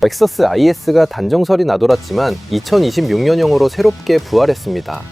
렉서스 IS가 단정설이 나돌았지만 2026년형으로 새롭게 부활했습니다.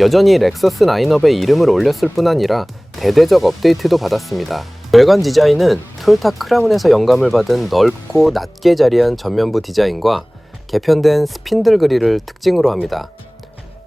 여전히 렉서스 라인업에 이름을 올렸을 뿐 아니라 대대적 업데이트도 받았습니다. 외관 디자인은 토요타 크라운에서 영감을 받은 넓고 낮게 자리한 전면부 디자인과 개편된 스핀들 그릴을 특징으로 합니다.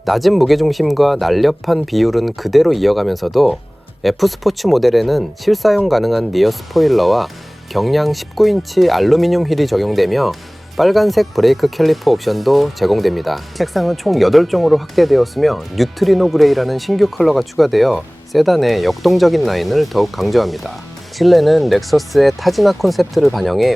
낮은 무게중심과 날렵한 비율은 그대로 이어가면서도 F 스포츠 모델에는 실사용 가능한 리어 스포일러와 경량 19인치 알루미늄 휠이 적용되며 빨간색 브레이크 캘리퍼 옵션도 제공됩니다. 색상은 총 8종으로 확대되었으며 뉴트리노 그레이라는 신규 컬러가 추가되어 세단의 역동적인 라인을 더욱 강조합니다. 실내는 렉서스의 타지나 콘셉트를 반영해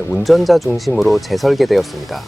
운전자 중심으로 재설계되었습니다.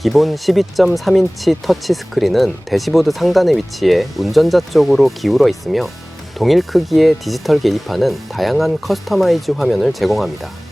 기본 12.3인치 터치 스크린은 대시보드 상단에 위치해 운전자 쪽으로 기울어 있으며 동일 크기의 디지털 계기판은 다양한 커스터마이즈 화면을 제공합니다.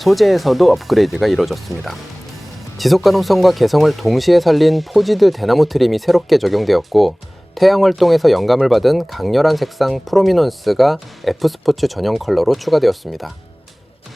소재에서도 업그레이드가 이루어졌습니다. 지속 가능성과 개성을 동시에 살린 포지드 대나무 트림이 새롭게 적용되었고 태양 활동에서 영감을 받은 강렬한 색상 프로미넌스가 F 스포츠 전용 컬러로 추가되었습니다.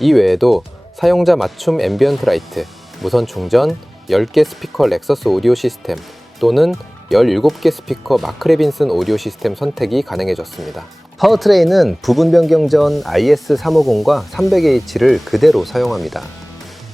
이 외에도 사용자 맞춤 앰비언트 라이트, 무선 충전, 10개 스피커 렉서스 오디오 시스템 또는 17개 스피커 마크레빈슨 오디오 시스템 선택이 가능해졌습니다. 파워트레인은 부분 변경 전 IS350과 300H를 그대로 사용합니다.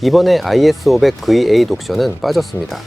이번에 IS500VA 옵션은 빠졌습니다.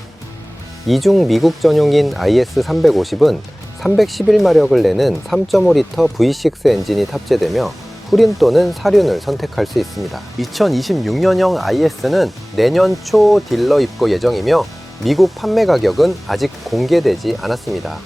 이중 미국 전용인 IS350은 311마력을 내는 3.5L V6 엔진이 탑재되며 후륜 또는 사륜을 선택할 수 있습니다. 2026년형 IS는 내년 초 딜러 입고 예정이며 미국 판매 가격은 아직 공개되지 않았습니다.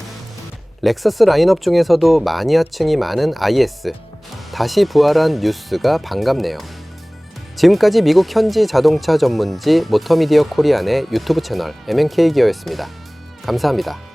렉서스 라인업 중에서도 마니아층이 많은 IS, 다시 부활한 뉴스가 반갑네요. 지금까지 미국 현지 자동차 전문지 모터미디어 코리안의 유튜브 채널 MNK 기어였습니다. 감사합니다.